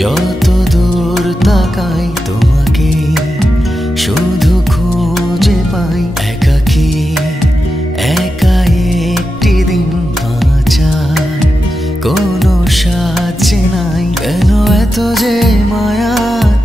যত দূর তাকাই, তোমাকে শুধু খুঁজে পাই। একাকি, একা একটি দিন বাঁচার কোনো সাজে নাই। কেন এত যে মায়া,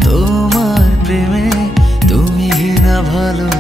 তোমার প্রেমে তুমি না ভালো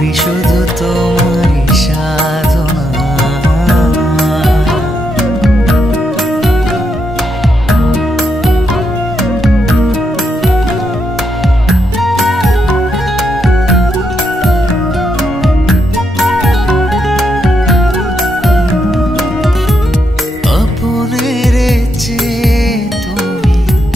দৃশ্য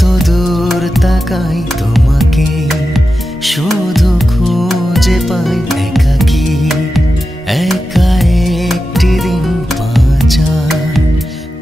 এত দূর তাকাই তোমাকে, শুধু খুঁজে পাই একাকি একা একটি দিন পাঁচা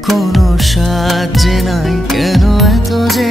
কোনো সাহায্যে নাই। কেন এত যে